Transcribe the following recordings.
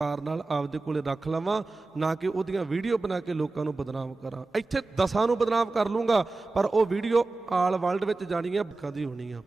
ਕਾਰ ਨਾਲ ਆਪਦੇ ਕੋਲੇ ਰੱਖ ਲਵਾਂ, ਨਾ ਕਿ ਉਹਦੀਆਂ ਵੀਡੀਓ ਬਣਾ ਕੇ ਲੋਕਾਂ ਨੂੰ ਬਦਨਾਮ ਕਰਾਂ। ਇੱਥੇ ਦਸਾਂ ਨੂੰ ਬਦਨਾਮ ਕਰ ਲੂੰਗਾ, ਪਰ ਉਹ ਵੀਡੀਓ ਆਲ ਵਰਲਡ ਵਿੱਚ ਜਾਣੀ ਹੈ ਬੁੱਕਾਂ ਦੀ ਹੋਣੀ ਆ।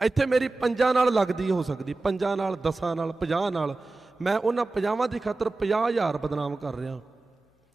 ਇੱਥੇ ਮੇਰੀ ਪੰਜਾਂ ਨਾਲ ਲੱਗਦੀ ਹੋ ਸਕਦੀ, ਪੰਜਾਂ ਨਾਲ, ਦਸਾਂ ਨਾਲ 50 ਨਾਲ। ਮੈਂ ਉਹਨਾਂ ਪੰਜਾਵਾਂ ਦੀ ਖਾਤਰ 50000 ਬਦਨਾਮ ਕਰ ਰਿਹਾ।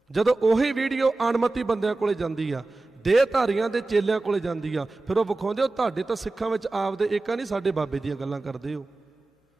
ਜਦੋਂ ਉਹੀ ਵੀਡੀਓ ਅਣਮਤੀ ਬੰਦਿਆਂ ਕੋਲੇ ਜਾਂਦੀ ਆ ਦੇਹਧਾਰੀਆਂ ਦੇ ਚੇਲਿਆਂ ਕੋਲੇ ਜਾਂਦੀ ਆ, ਫਿਰ ਉਹ ਵਿਖਾਉਂਦੇ ਹੋ, ਤੁਹਾਡੇ ਤਾਂ ਸਿੱਖਾਂ ਵਿੱਚ ਆਪਦੇ ਏਕਾ ਨਹੀਂ, ਸਾਡੇ ਬਾਬੇ ਦੀਆਂ ਗੱਲਾਂ ਕਰਦੇ ਹੋ।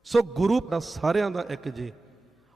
ਸੋ ਗੁਰੂ ਦਾ ਸਾਰਿਆਂ ਦਾ ਇੱਕ ਜੀ।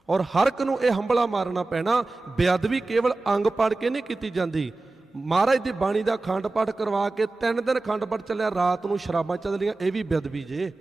ਔਰ ਹਰ ਇੱਕ ਨੂੰ ਇਹ ਹੰਬਲਾ ਮਾਰਨਾ ਪੈਣਾ, ਬੇਅਦਬੀ ਕੇਵਲ ਅੰਗ ਪਾੜ ਕੇ ਨਹੀਂ ਕੀਤੀ ਜਾਂਦੀ। ਮਹਾਰਾਜ ਦੀ ਬਾਣੀ ਦਾ ਖੰਡ ਪਾਠ ਕਰਵਾ ਕੇ ਤਿੰਨ ਦਿਨ ਖੰਡ ਪਾਠ ਚੱਲਿਆ, ਰਾਤ ਨੂੰ ਸ਼ਰਾਬਾਂ ਚੱਲਦੀਆਂ ਇਹ ਵੀ ਬੇਅਦਬੀ ਜੇ।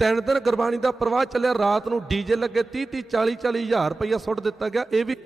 ਤਿੰਨ ਦਿਨ ਗੁਰਬਾਣੀ ਦਾ ਪ੍ਰਵਾਹ ਚੱਲਿਆ, ਰਾਤ ਨੂੰ ਡੀਜੇ ਲੱਗੇ 30 30 40 40 ਹਜ਼ਾਰ ਰੁਪਈਆ ਸੁੱਟ ਦਿੱਤਾ ਗਿਆ, ਇਹ ਵੀ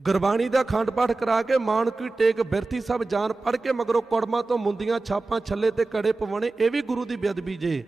ਗੁਰਬਾਣੀ ਦਾ ਖੰਡ ਪਾਠ ਕਰਾ ਕੇ ਮਾਨਕੀ ਟੇਕ, ਬਿਰਥੀ ਸਭ ਜਾਨ ਪੜ ਕੇ ਮਗਰੋਂ ਕੜਮਾਂ ਤੋਂ ਮੁੰਦੀਆਂ ਛਾਪਾਂ ਛੱਲੇ ਤੇ ਕੜੇ ਪਵਾਣੇ ਇਹ ਵੀ ਗੁਰੂ ਦੀ ਬੇਅਦਬੀ ਜੇ।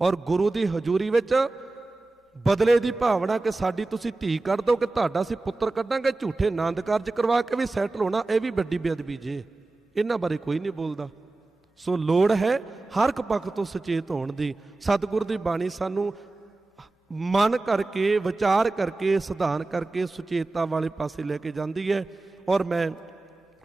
ਔਰ ਗੁਰੂ ਦੀ ਹਜ਼ੂਰੀ ਵਿੱਚ ਬਦਲੇ ਦੀ ਭਾਵਨਾ ਕਿ ਸਾਡੀ ਤੁਸੀਂ ਧੀ ਕੱਢ ਦੋ ਕਿ ਤੁਹਾਡਾ ਅਸੀਂ ਪੁੱਤਰ ਕੱਢਾਂਗੇ, ਝੂਠੇ ਆਨੰਦ ਕਾਰਜ ਕਰਵਾ ਕੇ ਵੀ ਸੈਟਲ ਹੋਣਾ, ਇਹ ਵੀ ਵੱਡੀ ਬੇਅਦਬੀ ਜੇ। ਇਹਨਾਂ ਬਾਰੇ ਕੋਈ ਨਹੀਂ ਬੋਲਦਾ। ਸੋ ਲੋੜ ਹੈ ਹਰ ਇੱਕ ਪੱਖ ਤੋਂ ਸੁਚੇਤ ਹੋਣ ਦੀ। ਸਤਿਗੁਰ ਦੀ ਬਾਣੀ ਸਾਨੂੰ ਮਨ ਕਰਕੇ, ਵਿਚਾਰ ਕਰਕੇ ਸਿਧਾਨ ਕਰਕੇ ਸੁਚੇਤਤਾ ਵਾਲੇ ਪਾਸੇ ਲੈ ਕੇ ਜਾਂਦੀ ਹੈ। ਔਰ ਮੈਂ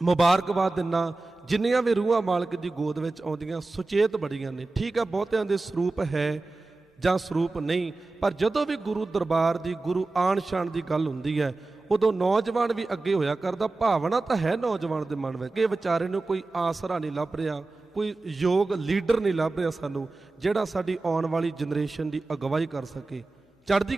ਮੁਬਾਰਕਬਾਦ ਦਿੰਨਾ, ਜਿੰਨੀਆਂ ਵੀ ਰੂਹਾਂ ਮਾਲਕ ਦੀ ਗੋਦ ਵਿੱਚ ਆਉਂਦੀਆਂ, ਸੁਚੇਤ ਬੜੀਆਂ ਨੇ। ਠੀਕ ਆ ਬਹੁਤਿਆਂ ਦੇ ਸਰੂਪ ਹੈ। ਜਾਂ ਸਰੂਪ ਨਹੀਂ, ਪਰ ਜਦੋਂ ਵੀ ਗੁਰੂ ਦਰਬਾਰ ਦੀ, ਗੁਰੂ ਆਣ ਸ਼ਾਨ ਦੀ ਗੱਲ ਹੁੰਦੀ ਹੈ, ਉਦੋਂ ਨੌਜਵਾਨ ਵੀ ਅੱਗੇ ਹੋਇਆ ਕਰਦਾ, ਭਾਵਨਾ ਤਾਂ ਹੈ ਨੌਜਵਾਨ ਦੇ ਮਨ ਵਿੱਚ। ਕਿ ਵਿਚਾਰੇ ਨੂੰ ਕੋਈ ਆਸਰਾ ਨਹੀਂ ਲੱਭ ਰਿਹਾ, ਕੋਈ ਯੋਗ ਲੀਡਰ ਨਹੀਂ ਲੱਭ ਰਿਹਾ ਸਾਨੂੰ, ਜਿਹੜਾ ਸਾਡੀ ਆਉਣ ਵਾਲੀ ਜਨਰੇਸ਼ਨ ਦੀ ਅਗਵਾਈ ਕਰ ਸਕੇ। ਚੜ੍ਹਦੀ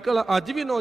ਕਲਾ ਅੱਜ ਵੀ ਨੌ,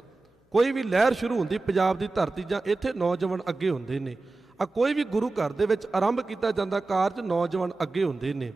ਕੋਈ ਵੀ ਲਹਿਰ ਸ਼ੁਰੂ ਹੁੰਦੀ ਪੰਜਾਬ ਦੀ ਧਰਤੀ ਜਾਂ ਇੱਥੇ ਨੌਜਵਾਨ ਅੱਗੇ ਹੁੰਦੇ ਨੇ। ਆ ਕੋਈ ਵੀ ਗੁਰੂ ਘਰ ਦੇ ਵਿੱਚ ਆਰੰਭ ਕੀਤਾ ਜਾਂਦਾ ਕਾਰਜ ਨੌਜਵਾਨ ਅੱਗੇ ਹੁੰਦੇ ਨੇ।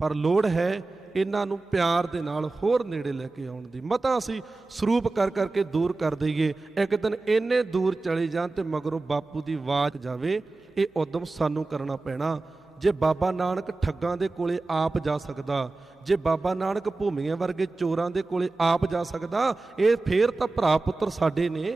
ਪਰ ਲੋੜ ਹੈ ਇਹਨਾਂ ਨੂੰ ਪਿਆਰ ਦੇ ਨਾਲ ਹੋਰ ਨੇੜੇ ਲੈ ਕੇ ਆਉਣ ਦੀ। ਮਤਾ ਅਸੀਂ ਸਰੂਪ ਕਰ ਕਰਕੇ ਦੂਰ ਕਰ ਦਈਏ। ਇੱਕ ਦਿਨ ਇੰਨੇ ਦੂਰ ਚਲੇ ਜਾਣ ਤੇ ਮਗਰੋਂ ਬਾਪੂ ਦੀ ਆਵਾਜ਼ ਜਾਵੇ, ਇਹ ਉਦਮ ਸਾਨੂੰ ਕਰਨਾ ਪੈਣਾ। ਜੇ ਬਾਬਾ ਨਾਨਕ ਠੱਗਾਂ ਦੇ ਕੋਲੇ ਆਪ ਜਾ ਸਕਦਾ, ਜੇ ਬਾਬਾ ਨਾਨਕ ਭੂਮੀਆਂ ਵਰਗੇ ਚੋਰਾਂ ਦੇ ਕੋਲੇ ਆਪ ਜਾ ਸਕਦਾ, ਇਹ ਫੇਰ ਤਾਂ ਭਰਾ ਪੁੱਤਰ ਸਾਡੇ ਨੇ।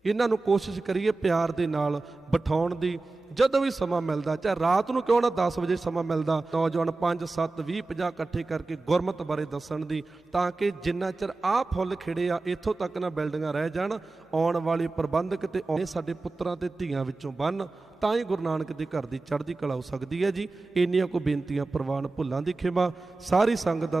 ਇਹਨਾਂ ਨੂੰ ਕੋਸ਼ਿਸ਼ ਕਰੀਏ ਪਿਆਰ ਦੇ ਨਾਲ ਬਿਠਾਉਣ ਦੀ, ਜਦੋਂ ਵੀ ਸਮਾਂ ਮਿਲਦਾ, ਚਾਹੇ ਰਾਤ ਨੂੰ ਕਿਉਂ ਨਾ 10 ਵਜੇ ਸਮਾਂ ਮਿਲਦਾ, ਨੌਜਵਾਨ 5 7 20 50 ਇਕੱਠੇ ਕਰਕੇ ਗੁਰਮਤ ਬਾਰੇ ਦੱਸਣ ਦੀ, ਤਾਂ ਕਿ ਜਿੰਨਾ ਚਿਰ ਆਹ ਫੁੱਲ ਖਿੜੇ ਆ, ਇੱਥੋਂ ਤੱਕ ਨਾ ਬਿਲਡਿੰਗਾਂ ਰਹਿ ਜਾਣ, ਆਉਣ ਵਾਲੇ ਪ੍ਰਬੰਧਕ ਤੇ ਆਉਣੇ ਸਾਡੇ ਪੁੱਤਰਾਂ ਤੇ ਧੀਆਂ ਵਿੱਚੋਂ ਬਣ ਤਾਂ ਹੀ ਗੁਰੂ ਨਾਨਕ ਦੇ ਘਰ ਦੀ ਚੜ੍ਹਦੀ ਕਲਾ ਹੋ ਸਕਦੀ ਹੈ ਜੀ। ਇੰਨੀਆਂ ਕੋ ਬੇਨਤੀਆਂ, ਪ੍ਰਵਾਨ ਭੁੱਲਾਂ ਦੀ ਖਿਮਾ। ਸਾਰੀ ਸੰਗਤ ਦਾ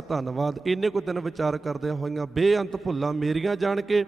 ਧੰਨਵਾਦ। ਇੰਨੇ ਕੋ ਦਿਨ ਵਿਚਾਰ ਕਰਦਿਆਂ ਹੋਈਆਂ ਬੇਅੰਤ ਭੁੱਲਾਂ ਮੇਰੀਆਂ ਜਾਣ ਕੇ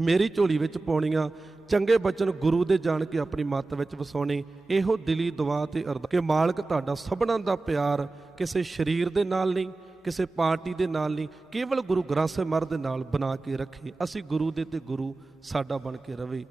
ਮੇਰੀ ਝੋਲੀ ਵਿੱਚ ਪਾਉਣੀਆਂ, ਚੰਗੇ ਬਚਨ ਗੁਰੂ ਦੇ ਜਾਣ ਕੇ ਆਪਣੀ ਮੱਤ ਵਿੱਚ ਵਸਾਉਣੀ, ਇਹੋ ਦਿਲੀ ਦੁਆ ਤੇ ਅਰਦਾਸ ਕਿ ਮਾਲਕ ਤੁਹਾਡਾ ਸਭਨਾਂ ਦਾ ਪਿਆਰ ਕਿਸੇ ਸਰੀਰ ਦੇ ਨਾਲ ਨਹੀਂ, ਕਿਸੇ ਪਾਰਟੀ ਦੇ ਨਾਲ ਨਹੀਂ, ਕੇਵਲ ਗੁਰੂ ਗ੍ਰੰਥ ਸਾਹਿਬ ਮਰ ਦੇ ਨਾਲ ਬਣਾ ਕੇ ਰੱਖੇ। ਅਸੀਂ ਗੁਰੂ ਦੇ ਤੇ ਗੁਰੂ ਸਾਡਾ ਬਣ ਕੇ ਰਵੇ।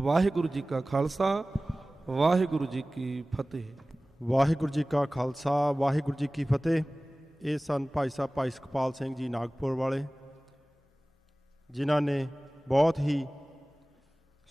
ਵਾਹਿਗੁਰੂ ਜੀ ਕਾ ਖਾਲਸਾ, ਵਾਹਿਗੁਰੂ ਜੀ ਕੀ ਫਤਿਹ। ਵਾਹਿਗੁਰੂ ਜੀ ਕਾ ਖਾਲਸਾ, ਵਾਹਿਗੁਰੂ ਜੀ ਕੀ ਫਤਿਹ। ਇਹ ਸਨ ਭਾਈ ਸਾਹਿਬ ਭਾਈ ਸੁਖਪਾਲ ਸਿੰਘ ਜੀ ਨਾਗਪੁਰ ਵਾਲੇ, ਜਿਨ੍ਹਾਂ ਨੇ ਬਹੁਤ ਹੀ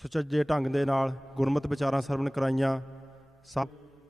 ਸੁਚੱਜੇ ਢੰਗ ਦੇ ਨਾਲ ਗੁਰਮਤ ਵਿਚਾਰਾਂ ਸਰਵਣ ਕਰਾਈਆਂ। ਸਭ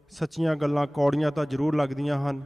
ਸੱਚੀਆਂ ਗੱਲਾਂ ਕੌੜੀਆਂ ਤਾਂ ਜ਼ਰੂਰ ਲੱਗਦੀਆਂ ਹਨ,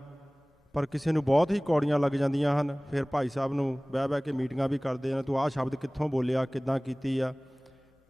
ਪਰ ਕਿਸੇ ਨੂੰ ਬਹੁਤ ਹੀ ਕੌੜੀਆਂ ਲੱਗ ਜਾਂਦੀਆਂ ਹਨ। ਫਿਰ ਭਾਈ ਸਾਹਿਬ ਨੂੰ ਬਹਿ ਬਹਿ ਕੇ ਮੀਟਿੰਗਾਂ ਵੀ ਕਰਦੇ ਨੇ ਤੂੰ ਆਹ ਸ਼ਬਦ ਕਿੱਥੋਂ ਬੋਲਿਆ, ਕਿੱਦਾਂ ਕੀਤੀ ਆ?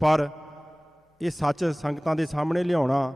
ਪਰ ਇਹ ਸੱਚ ਸੰਗਤਾਂ ਦੇ ਸਾਹਮਣੇ ਲਿਆਉਣਾ,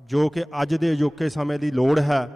ਜੋ ਕਿ ਅੱਜ ਦੇ ਅਜੋਕੇ ਸਮੇਂ ਦੀ ਲੋੜ ਹੈ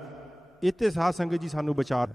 ਇੱਥੇ ਸਾਧ ਸੰਗਤ ਜੀ ਸਾਨੂੰ ਵਿਚਾਰ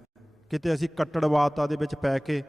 ਕਿਤੇ ਅਸੀਂ ਕੱਟੜਵਾਦਤਾ ਦੇ ਵਿੱਚ ਪੈ ਕੇ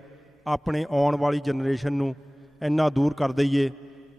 ਆਪਣੇ ਆਉਣ ਵਾਲੀ ਜਨਰੇਸ਼ਨ ਨੂੰ ਇੰਨਾ ਦੂਰ ਕਰ ਦਈਏ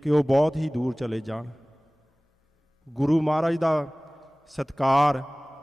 ਕਿ ਉਹ ਬਹੁਤ ਹੀ ਦੂਰ ਚਲੇ ਜਾਣ। ਗੁਰੂ ਮਹਾਰਾਜ ਦਾ ਸਤਕਾਰ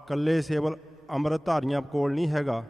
ਕੱਲੇ ਸੇਵਲ ਅੰਮ੍ਰਿਤਧਾਰੀਆਂ ਕੋਲ ਨਹੀਂ ਹੈਗਾ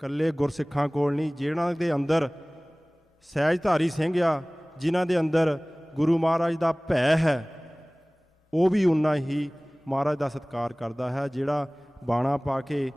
ਕੱਲੇ ਗੁਰਸਿੱਖਾਂ ਕੋਲ ਨਹੀਂ ਜਿਹਨਾਂ ਦੇ ਅੰਦਰ ਸਹਿਜਧਾਰੀ ਸਿੰਘ ਆ, ਜਿਨ੍ਹਾਂ ਦੇ ਅੰਦਰ ਗੁਰੂ ਮਹਾਰਾਜ ਦਾ ਭੈ ਹੈ, ਉਹ ਵੀ ਉਨਾ ਹੀ ਮਹਾਰਾਜ ਦਾ ਸਤਕਾਰ ਕਰਦਾ ਹੈ, ਜਿਹੜਾ ਬਾਣਾ ਪਾ ਕੇ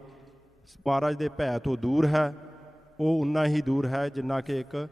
ਮਹਾਰਾਜ ਦੇ ਭੈ ਤੋਂ ਦੂਰ ਹੈ, ਉਹ ਉਨਾ ਹੀ ਦੂਰ ਹੈ ਜਿੰਨਾ ਕਿ ਇੱਕ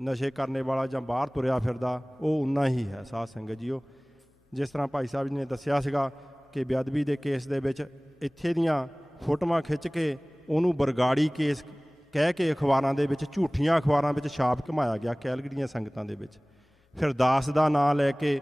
ਨਸ਼ੇ ਕਰਨੇ ਵਾਲਾ ਜਾਂ ਬਾਹਰ ਤੁਰਿਆ ਫਿਰਦਾ, ਉਹ ਉਨਾ ਹੀ ਹੈ, ਸਾਧ ਸੰਗਤ ਜੀਓ। ਜਿਸ ਤਰ੍ਹਾਂ ਭਾਈ ਸਾਹਿਬ ਜੀ ਨੇ ਦੱਸਿਆ ਸੀਗਾ ਕਿ ਬੇਅਦਬੀ ਦੇ ਕੇਸ ਦੇ ਵਿੱਚ ਇੱਥੇ ਦੀਆਂ ਫੋਟੋਆਂ ਖਿੱਚ ਕੇ ਉਹਨੂੰ ਬਰਗਾੜੀ ਕੇਸ ਕਹਿ ਕੇ ਅਖਬਾਰਾਂ ਦੇ ਵਿੱਚ, ਝੂਠੀਆਂ ਅਖਬਾਰਾਂ ਵਿੱਚ ਛਾਪ ਘਮਾਇਆ ਗਿਆ ਕੈਲਗਰੀ ਦੀਆਂ ਸੰਗਤਾਂ ਦੇ ਵਿੱਚ। ਫਿਰ ਦਾਸ ਦਾ ਨਾਂ ਲੈ ਕੇ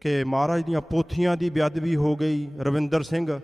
ਕਿ ਮਹਾਰਾਜ ਦੀਆਂ ਪੋਥੀਆਂ ਦੀ ਬੇਅਦਬੀ ਹੋ ਗਈ, ਰਵਿੰਦਰ ਸਿੰਘ,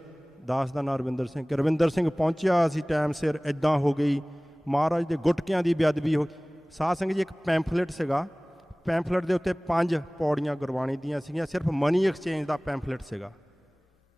ਦਾਸ ਦਾ ਨਾਂ ਰਵਿੰਦਰ ਸਿੰਘ ਕਿ ਰਵਿੰਦਰ ਸਿੰਘ ਪਹੁੰਚਿਆ ਅਸੀਂ ਟਾਈਮ ਸਿਰ ਇਦਾਂ ਹੋ ਗਈ, ਮਹਾਰਾਜ ਦੇ ਗੁਟਕਿਆਂ ਦੀ ਬੇਅਦਬੀ ਹੋ ਸਾਧ ਸਿੰਘ ਜੀ, ਇੱਕ ਪੈਂਫਲੇਟ ਸੀਗਾ। ਪੈਂਫਲੇਟ ਦੇ ਉੱਤੇ ਪੰਜ ਪੌੜੀਆਂ ਗੁਰਬਾਣੀ ਦੀਆਂ ਸੀਗੀਆਂ, ਸਿਰਫ ਮਨੀ ਐਕਸਚੇਂਜ ਦਾ ਪੈਂਫਲੇਟ ਸੀਗਾ।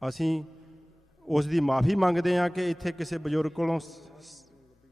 ਅਸੀਂ ਉਸ ਦੀ ਮਾਫੀ ਮੰਗਦੇ ਹਾਂ ਕਿ ਇੱਥੇ ਕਿਸੇ ਬਜ਼ੁਰਗ ਕੋਲੋਂ ਸ-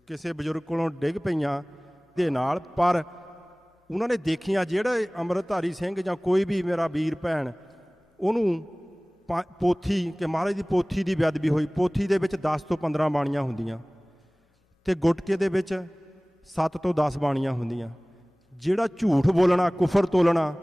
ਕਿਸੇ ਬਜ਼ੁਰਗ ਕੋਲੋਂ ਡਿੱਗ ਪਈਆਂ ਦੇ ਨਾਲ, ਪਰ ਉਹਨਾਂ ਨੇ ਦੇਖੀਆਂ ਜਿਹੜੇ ਅੰਮ੍ਰਿਤਧਾਰੀ ਸਿੰਘ ਜਾਂ ਕੋਈ ਵੀ ਮੇਰਾ ਵੀਰ ਭੈਣ, ਉਹਨੂੰ ਪਾ- ਪੋਥੀ ਕਿ ਮਹਾਰਾਜ ਦੀ ਪੋਥੀ ਦੀ ਬੇਅਦਬੀ ਹੋਈ। ਪੋਥੀ ਦੇ ਵਿੱਚ 10 ਤੋਂ 15 ਬਾਣੀਆਂ ਹੁੰਦੀਆਂ। ਤੇ ਗੁਟਕੇ ਦੇ ਵਿੱਚ 7 ਤੋਂ 10 ਬਾਣੀਆਂ ਹੁੰਦੀਆਂ। ਜਿਹੜਾ ਝੂਠ ਬੋਲਣਾ, ਕੁਫਰ ਤੋਲਣਾ,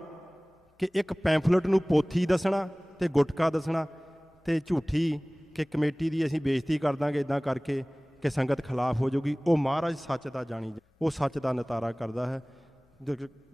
ਕਿ ਇੱਕ ਪੈਂਫਲੇਟ ਨੂੰ ਪੋਥੀ ਦੱਸਣਾ ਤੇ ਗੁਟਕਾ ਦੱਸਣਾ ਤੇ ਝੂਠੀ ਕਿ ਕਮੇਟੀ ਦੀ ਅਸੀਂ ਬੇਇੱਜ਼ਤੀ ਕਰ ਦਾਂਗੇ ਇਦਾਂ ਕਰਕੇ ਕਿ ਸੰਗਤ ਖਿਲਾਫ ਹੋ ਜਾਊਗੀ, ਉਹ ਮਹਾਰਾਜ ਸੱਚ ਦਾ ਜਾਣੀ ਉਹ ਸੱਚ ਦਾ ਨਤਾਰਾ ਕਰਦਾ ਹੈ।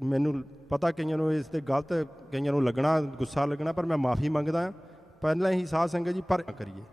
ਮੈਨੂੰ ਪਤਾ ਕਈਆਂ ਨੂੰ ਇਸ ਤੇ ਗਲਤ, ਕਈਆਂ ਨੂੰ ਲੱਗਣਾ, ਗੁੱਸਾ ਲੱਗਣਾ, ਪਰ ਮੈਂ ਮਾਫੀ ਮੰਗਦਾ ਹਾਂ। ਪਹਿਲਾਂ ਹੀ ਸਾਧ ਸੰਗਤ ਜੀ, ਪਰ ਕਰੀਏ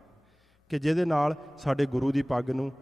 ਕਿ ਜਿਹਦੇ ਨਾਲ ਸਾਡੇ ਗੁਰੂ ਦੀ ਪੱਗ ਨੂੰ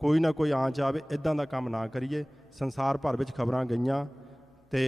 ਕੋਈ ਨਾ ਕੋਈ ਆਂਚ ਆਵੇ ਇਦਾਂ ਦਾ ਕੰਮ ਨਾ ਕਰੀਏ। ਸੰਸਾਰ ਭਰ ਵਿੱਚ ਖਬਰਾਂ ਗਈਆਂ ਤੇ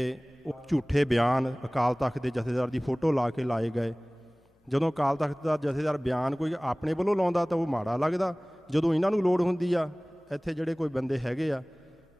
ਉਹ ਝੂਠੇ ਬਿਆਨ ਅਕਾਲ ਤਖਤ ਦੇ ਜਥੇਦਾਰ ਦੀ ਫੋਟੋ ਲਾ ਕੇ ਲਾਏ ਗਏ। ਜਦੋਂ ਅਕਾਲ ਤਖਤ ਦਾ ਜਥੇਦਾਰ ਬਿਆਨ ਕੋਈ ਆਪਣੇ ਵੱਲੋਂ ਲਾਉਂਦਾ ਤਾਂ ਉਹ ਮਾੜਾ ਲੱਗਦਾ। ਜਦੋਂ ਇਹਨਾਂ ਨੂੰ ਲੋੜ ਹੁੰਦੀ ਆ, ਇੱਥੇ ਜਿਹੜੇ ਕੋਈ ਬੰਦੇ ਹੈਗੇ ਆ,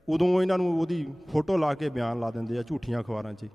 ਉਦੋਂ ਇਹਨਾਂ ਨੂੰ ਉਹਦੀ ਫੋਟੋ ਲਾ ਕੇ ਬਿਆਨ ਲਾ ਦਿੰਦੇ ਆ ਝੂਠੀਆਂ ਅਖਬਾਰਾਂ 'ਚ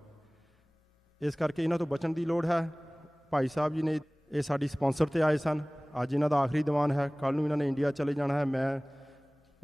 ਇਸ ਕਰਕੇ ਇਹਨਾਂ ਤੋਂ ਬਚਣ ਦੀ ਲੋੜ ਹੈ। ਭਾਈ ਸਾਹਿਬ ਜੀ ਨੇ ਇਹ ਸਾਡੀ ਸਪਾਂਸਰ ਤੇ ਆਏ ਸਨ। ਅੱਜ ਇਹਨਾਂ ਦਾ ਆਖਰੀ ਦੀਵਾਨ ਹੈ। ਕੱਲ ਨੂੰ ਇਹਨਾਂ ਨੇ ਇੰਡੀਆ ਚਲੇ ਜਾਣਾ ਹੈ। ਮੈਂ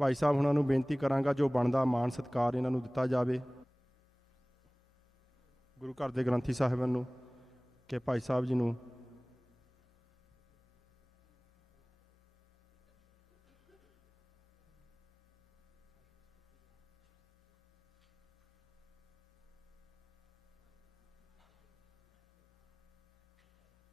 ਭਾਈ ਸਾਹਿਬ ਉਹਨਾਂ ਨੂੰ ਬੇਨਤੀ ਕਰਾਂਗਾ ਜੋ ਬਣਦਾ ਮਾਣ ਸਤਿਕਾਰ ਇਹਨਾਂ ਨੂੰ ਦਿੱਤਾ ਜਾਵੇ। ਗੁਰੂ ਘਰ ਦੇ ਗ੍ਰੰਥੀ ਸਾਹਿਬਾਨ ਨੂੰ ਕਿ ਭਾਈ ਸਾਹਿਬ ਜੀ ਨੂੰ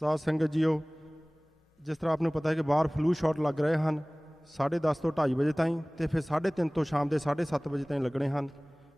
ਸਾਧ ਸੰਗਤ ਜੀਓ, ਜਿਸ ਤਰ੍ਹਾਂ ਆਪ ਨੂੰ ਪਤਾ ਹੈ ਕਿ ਬਾਹਰ ਫਲੂ ਸ਼ਾਟ ਲੱਗ ਰਹੇ ਹਨ 10:30 ਤੋਂ 2:30 ਵਜੇ ਤਾਈਂ ਤੇ ਫਿਰ 3:30 ਤੋਂ ਸ਼ਾਮ ਦੇ 7:30 ਵਜੇ ਤਾਈਂ ਲੱਗਣੇ ਹਨ।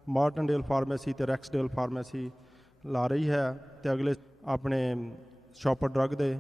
ਮਾਰਟਨਡੇਲ ਫਾਰਮੇਸੀ ਤੇ ਰੈਕਸਡੇਲ ਫਾਰਮੇਸੀ ਲਾ ਰਹੀ ਹੈ ਤੇ ਅਗਲੇ ਆਪਣੇ ਸ਼ਾਪਰ ਡਰੱਗ ਦੇ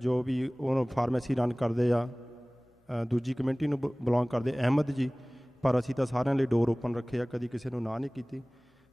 ਜੋ ਵੀ ਉਹ ਫਾਰਮੇਸੀ ਰਨ ਕਰਦੇ ਆ ਦੂਜੀ ਕਮਿਊਨਿਟੀ ਨੂੰ ਬਿਲੋਂਗ ਕਰਦੇ ਅਹਿਮਦ ਜੀ, ਪਰ ਅਸੀਂ ਤਾਂ ਸਾਰਿਆਂ ਲਈ ਡੋਰ ਓਪਨ ਰੱਖੇ ਆ, ਕਦੀ ਕਿਸੇ ਨੂੰ ਨਾ ਨਹੀਂ ਕੀਤੀ।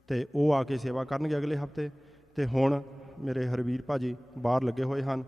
ਤੇ ਉਹ ਆ ਕੇ ਸੇਵਾ ਕਰਨਗੇ ਅਗਲੇ ਹਫ਼ਤੇ। ਤੇ ਹੁਣ ਮੇਰੇ ਹਰਵੀਰ ਭਾਜੀ ਬਾਹਰ ਲੱਗੇ ਹੋਏ ਹਨ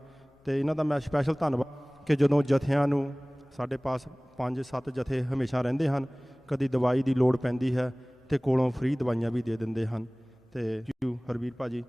ਤੇ ਇਹਨਾਂ ਦਾ ਮੈਂ ਸਪੈਸ਼ਲ ਧੰਨਵਾਦ ਕਿ ਜਦੋਂ ਜਥਿਆਂ ਨੂੰ ਸਾਡੇ ਪਾਸ 5-7 ਜਥੇ ਹਮੇਸ਼ਾ ਰਹਿੰਦੇ ਹਨ, ਕਦੀ ਦਵਾਈ ਦੀ ਲੋੜ ਪੈਂਦੀ ਹੈ ਤੇ ਕੋਲੋਂ ਫ੍ਰੀ ਦਵਾਈਆਂ ਵੀ ਦੇ ਦਿੰਦੇ ਹਨ। ਤੇ ਯੂ ਹਰਵੀਰ ਭਾਜੀ,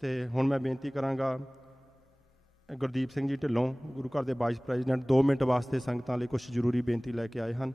ਤੇ ਹੁਣ ਮੈਂ ਬੇਨਤੀ ਕਰਾਂਗਾ ਗੁਰਦੀਪ ਸਿੰਘ ਜੀ ਢਿੱਲੋਂ, ਗੁਰੂ ਘਰ ਦੇ ਵਾਈਸ ਪ੍ਰੈਜ਼ੀਡੈਂਟ 2 ਮਿੰਟ ਵਾਸਤੇ ਸੰਗਤਾਂ ਲਈ ਕੁਝ ਜ਼ਰੂਰੀ ਬੇਨਤੀ ਲੈ ਕੇ ਆਏ ਹਨ।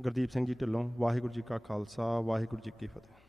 ਗੁਰਦੀਪ ਸਿੰਘ ਜੀ ਢਿੱਲੋਂ, ਵਾਹਿਗੁਰੂ ਜੀ ਕਾ ਖਾਲਸਾ, ਵਾਹਿਗੁਰੂ ਜੀ ਕੀ ਫਤਿਹ।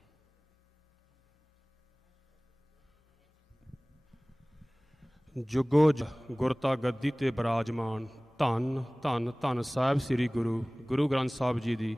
ਜੁਗੋ ਜ ਗੁਰਤਾ ਗੱਦੀ ਤੇ ਬਿਰਾਜਮਾਨ। ਧੰਨ ਧੰਨ ਧੰਨ ਸਾਹਿਬ ਸ੍ਰੀ ਗੁਰੂ ਗੁਰੂ ਗ੍ਰੰਥ ਸਾਹਿਬ ਜੀ ਦੀ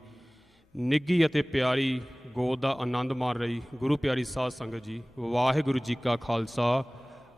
ਨਿੱਗੀ ਅਤੇ ਪਿਆਰੀ ਗੋਦ ਦਾ ਆਨੰਦ ਮਾਣ ਰਹੀ ਗੁਰੂ ਪਿਆਰੀ ਸਾਧ ਸੰਗਤ ਜੀ। ਵਾਹਿਗੁਰੂ ਜੀ ਕਾ ਖਾਲਸਾ,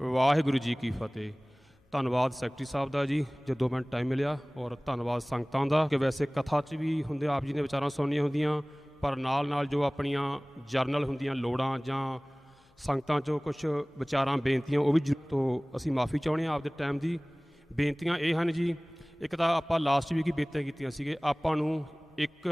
ਵਾਹਿਗੁਰੂ ਜੀ ਕੀ ਫਤਿਹ। ਧੰਨਵਾਦ ਸੈਕਟਰੀ ਸਾਹਿਬ ਦਾ ਜੀ, ਜਦੋਂ ਦੋ ਟਾਈਮ ਮਿਲਿਆ ਔਰ ਧੰਨਵਾਦ ਸੰਗਤਾਂ ਦਾ ਕਿ ਵੈਸੇ ਕਥਾ 'ਚ ਵੀ ਹੁੰਦੇ, ਆਪ ਜੀ ਨੇ ਵਿਚਾਰਾਂ ਸੁਣਨੀਆਂ ਹੁੰਦੀਆਂ, ਪਰ ਨਾਲ ਨਾਲ ਜੋ ਆਪਣੀਆਂ ਜਰਨਲ ਹੁੰਦੀਆਂ, ਲੋੜਾਂ ਜਾਂ ਸੰਗਤਾਂ 'ਚੋਂ ਕੁਝ ਵਿਚਾਰਾਂ, ਬੇਨਤੀਆਂ, ਉਹ ਵੀ ਤੋਂ ਅਸੀਂ ਮਾਫੀ ਚਾਹੁੰਦੇ ਹਾਂ ਆਪਦੇ ਟਾਈਮ ਦੀ। ਬੇਨਤੀਆਂ ਇਹ ਹਨ ਜੀ, ਇੱਕ ਤਾਂ ਆਪਾਂ ਲਾਸਟ ਵੀਕ ਹੀ ਬੇਨਤੀਆਂ ਕੀਤੀਆਂ ਸੀਗੇ, ਆਪਾਂ ਨੂੰ ਇੱਕ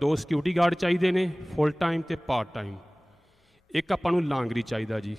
ਦੋ ਸਿਕਿਉਰਿਟੀ ਗਾਰਡ ਚਾਹੀਦੇ ਨੇ ਫੁੱਲ ਟਾਈਮ ਤੇ ਪਾਰਟ ਟਾਈਮ ਇੱਕ ਆਪਾਂ ਨੂੰ ਲਾਂਗਰੀ ਚਾਹੀਦਾ ਜੀ।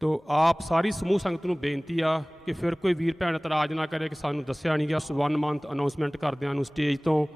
ਤੋ ਆਪ ਸਾਰੀ ਸਮੂਹ ਸੰਗਤ ਨੂੰ ਬੇਨਤੀ ਆ ਕਿ ਫਿਰ ਕੋਈ ਵੀਰ ਭੈਣ ਇਤਰਾਜ਼ ਨਾ ਕਰੇ ਕਿ ਸਾਨੂੰ ਦੱਸਿਆ ਨਹੀਂ ਗਿਆ ਵਨ ਮੰਥ ਅਨਾਉਂਸਮੈਂਟ ਕਰਦਿਆਂ ਨੂੰ ਸਟੇਜ ਤੋਂ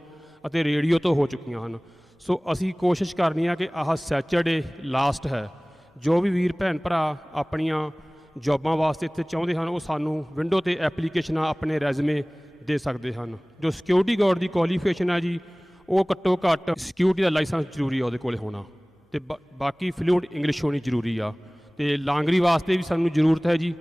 ਅਤੇ ਰੇਡੀਓ ਤੋਂ ਹੋ ਚੁੱਕੀਆਂ ਹਨ। ਸੋ ਅਸੀਂ ਕੋਸ਼ਿਸ਼ ਕਰਨੀ ਆ ਕਿ ਆਹ ਸੈਚਰਡੇ ਲਾਸਟ ਹੈ। ਜੋ ਵੀ ਵੀਰ, ਭੈਣ, ਭਰਾ ਆਪਣੀਆਂ ਜੌਬਾਂ ਵਾਸਤੇ ਇੱਥੇ ਚਾਹੁੰਦੇ ਹਨ, ਉਹ ਸਾਨੂੰ ਵਿੰਡੋ ਤੇ ਐਪਲੀਕੇਸ਼ਨਾਂ ਆਪਣੇ ਰੈਜ਼ਮੇ ਦੇ ਸਕਦੇ ਹਨ। ਜੋ ਸਿਕਿਉਰਿਟੀ ਗਾਰਡ ਦੀ ਕੁਆਲੀਫਿਕੇਸ਼ਨ ਹੈ ਜੀ, ਉਹ ਘੱਟੋ ਘੱਟ ਸਿਕਿਉਰਿਟੀ ਦਾ ਲਾਇਸੈਂਸ ਜ਼ਰੂਰੀ ਆ ਉਹਦੇ ਕੋਲੇ ਹੋਣਾ। ਤੇ ਬਾ- ਬਾਕੀ ਫਲੂਐਂਟ ਇੰਗਲਿਸ਼ ਹੋਣੀ ਜ਼ਰੂਰੀ ਆ। ਤੇ ਲਾਂਗਰੀ ਵਾਸਤੇ ਵੀ ਸਾਨੂੰ ਜ਼ਰੂਰਤ ਹੈ ਜੀ,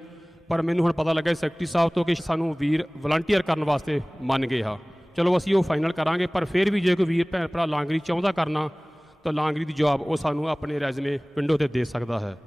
ਪਰ ਮੈਨੂੰ ਹੁਣ ਪਤਾ ਲੱਗਾ ਸੈਕਟਰੀ ਸਾਹਿਬ ਤੋਂ ਕਿ ਸਾਨੂੰ ਵੀਰ ਵਲੰਟੀਅਰ ਕਰਨ ਵਾਸਤੇ ਮੰਨ ਗਏ ਆ। ਚਲੋ ਅਸੀਂ ਉਹ ਫਾਈਨਲ ਕਰਾਂਗੇ, ਪਰ ਫਿਰ ਵੀ ਜੇ ਕੋਈ ਵੀਰ, ਭੈਣ, ਭਰਾ ਲਾਂਗਰੀ ਚਾਹੁੰਦਾ ਕਰਨਾ ਤਾਂ ਲਾਂਗਰੀ ਦੀ ਜਵਾਬ ਉਹ ਸਾਨੂੰ ਆਪਣੇ ਰੈਜ਼ਮੇ ਵਿੰਡੋ ਤੇ ਦੇ ਸਕਦਾ ਹੈ।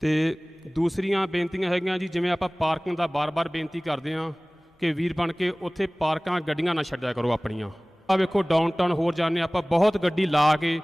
ਤੇ ਦੂਸਰੀਆਂ ਬੇਨਤੀਆਂ ਹੈਗੀਆਂ ਜੀ, ਜਿਵੇਂ ਆਪਾਂ ਪਾਰਕਿੰਗ ਦਾ ਬਾਰ-ਬਾਰ ਬੇਨਤੀ ਕਰਦੇ ਹਾਂ ਕਿ ਵੀਰ ਬਣ ਕੇ ਉੱਥੇ ਪਾਰਕਾਂ, ਗੱਡੀਆਂ ਨਾ ਛੱਡਿਆ ਕਰੋ ਆਪਣੀਆਂ। ਆ ਵੇਖੋ ਡਾਊਨਟਾਊਨ ਹੋਰ ਜਾਂਦੇ ਆਪਾਂ, ਬਹੁਤ ਗੱਡੀ ਲਾ ਕੇ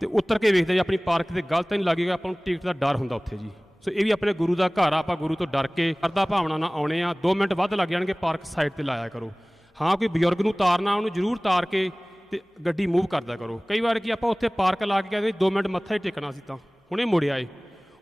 ਤੇ ਉੱਤਰ ਕੇ ਵੇਖਦੇ ਜੀ, ਆਪਣੀ ਪਾਰਕ ਤੇ ਗਲਤ ਨਹੀਂ ਲੱਗੇਗਾ, ਆਪਾਂ ਨੂੰ ਟਿਕਟ ਦਾ ਡਰ ਹੁੰਦਾ ਉੱਥੇ ਜੀ। ਸੋ ਇਹ ਵੀ ਆਪਣੇ ਗੁਰੂ ਦਾ ਘਰ ਆ, ਆਪਾਂ ਗੁਰੂ ਤੋਂ ਡਰ ਕੇ ਕਰਦਾ ਭਾਵਨਾ ਨਾਲ ਆਉਣੇ ਆ 2 ਮਿੰਟ ਵੱਧ ਲੱਗ ਜਾਣਗੇ, ਪਾਰਕ ਸਾਈਡ ਤੇ ਲਾਇਆ ਕਰੋ। ਹਾਂ, ਕੋਈ ਬਜ਼ੁਰਗ ਨੂੰ ਤਾਰਨਾ, ਉਹਨੂੰ ਜ਼ਰੂਰ ਤਾਰ ਕੇ ਤੇ ਗੱਡੀ ਮੂਵ ਕਰਦਾ ਕਰੋ। ਕਈ ਵਾਰ ਕੀ ਆਪਾਂ ਉੱਥੇ ਪਾਰਕ ਲਾ ਕੇ ਕਹਿੰਦੇ 2 ਮਿੰਟ ਮੱਥਾ ਹੀ ਟੇਕਣਾ ਸੀ ਤਾਂ। ਹੁਣੇ ਮੁੜਿਆ ਏ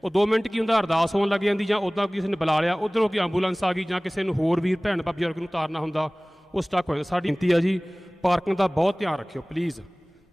ਉਹ 2 ਮਿੰਟ ਕੀ ਹੁੰਦਾ, ਅਰਦਾਸ ਹੋਣ ਲੱਗ ਜਾਂਦੀ ਜਾਂ ਉਦਾਂ ਕਿਸੇ ਨੇ ਬੁਲਾ ਲਿਆ, ਉਧਰੋਂ ਕੀ ਐਂਬੂਲੈਂਸ ਆ ਗਈ ਜਾਂ ਕਿਸੇ ਨੂੰ ਹੋਰ ਵੀਰ, ਭੈਣ ਭਾਬੀ ਬਜ਼ੁਰਗ ਨੂੰ ਤਾਰਨਾ ਹੁੰਦਾ, ਉਹ ਸਟਕ ਹੋ ਜਾਂਦਾ। ਸਾਡੀ ਬੇਨਤੀ ਆ ਜੀ ਪਾਰਕਿੰਗ ਦਾ ਬਹੁਤ ਧਿਆਨ ਰੱਖਿਓ ਪਲੀਜ਼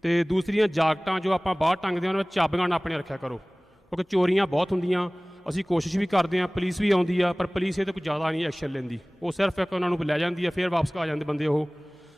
ਤੇ ਦੂਸਰੀਆਂ ਜਾਕਟਾਂ ਜੋ ਆਪਾਂ ਬਾਹਰ ਟੰਗਦੇ ਹਾਂ, ਉਹਨਾਂ ਵਿੱਚ ਚਾਬੀਆਂ ਨਾ ਆਪਣੇ ਰੱਖਿਆ ਕਰੋ। ਕਿਉਂਕਿ ਚੋਰੀਆਂ ਬਹੁਤ ਹੁੰਦੀਆਂ, ਅਸੀਂ ਕੋਸ਼ਿਸ਼ ਵੀ ਕਰਦੇ ਹਾਂ ਪੁਲਿਸ ਵੀ ਆਉਂਦੀ ਆ, ਪਰ ਪੁਲਿਸ ਇਹ ਤੇ ਕੋਈ ਜ਼ਿਆਦਾ ਨਹੀਂ ਐਕਸ਼ਨ ਲੈਂਦੀ। ਉਹ ਸਿਰਫ ਇੱਕ ਉਹਨਾਂ ਨੂੰ ਲੈ ਜਾਂਦੀ ਆ, ਫਿਰ ਵਾਪਸ ਆ ਜਾਂਦੇ ਬੰਦੇ ਉਹ।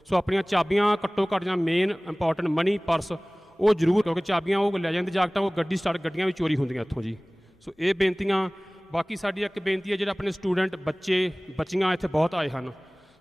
ਸੋ ਆਪਣੀਆਂ ਚਾਬੀਆਂ ਘੱਟੋ ਘੱਟ ਜਾਂ ਮੇਨ ਇੰਪੋਰਟੈਂਟ ਮਨੀ ਪਰਸ ਉਹ ਜ਼ਰੂਰ ਕਿਉਂਕਿ ਚਾਬੀਆਂ ਉਹ ਲੈ ਜਾਂਦੇ ਜਾਗਟਾਂ ਉਹ ਗੱਡੀ ਸਟਾਰਟ ਗੱਡੀਆਂ ਵੀ ਚੋਰੀ ਹੁੰਦੀਆਂ ਇੱਥੋਂ ਜੀ। ਸੋ ਇਹ ਬੇਨਤੀਆਂ, ਬਾਕੀ ਸਾਡੀ ਇੱਕ ਬੇਨਤੀ ਹੈ, ਜਿਹੜਾ ਆਪਣੇ ਸਟੂਡੈਂਟ ਬੱਚੇ, ਬੱਚੀਆਂ ਇੱਥੇ ਬਹੁਤ ਆਏ ਹਨ।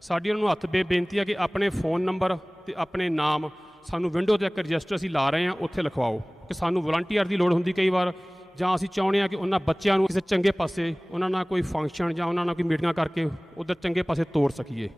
ਸਾਡੀ ਉਹਨਾਂ ਨੂੰ ਹੱਥ ਬੇ ਬੇਨਤੀ ਹੈ ਕਿ ਆਪਣੇ ਫੋਨ ਨੰਬਰ ਤੇ ਆਪਣੇ ਨਾਮ ਸਾਨੂੰ ਵਿੰਡੋ ਤੇ ਇੱਕ ਰਜਿਸਟਰ ਅਸੀਂ ਲਾ ਰਹੇ ਹਾਂ, ਉੱਥੇ ਲਿਖਵਾਓ ਕਿ ਸਾਨੂੰ ਵਲੰਟੀਅਰ ਦੀ ਲੋੜ ਹੁੰਦੀ ਕਈ ਵਾਰ, ਜਾਂ ਅਸੀਂ ਚਾਹੁੰਦੇ ਹਾਂ ਕਿ ਉਹਨਾਂ ਬੱਚਿਆਂ ਨੂੰ ਕਿਸੇ ਚੰਗੇ ਪਾਸੇ, ਉਹਨਾਂ ਨਾਲ ਕੋਈ ਫੰਕਸ਼ਨ ਜਾਂ ਉਹਨਾਂ ਨਾਲ ਕੋਈ ਮੀਟਿੰਗਾਂ ਕਰਕੇ ਉਧਰ ਚੰਗੇ ਪਾਸੇ ਤੋਰ ਸਕੀਏ।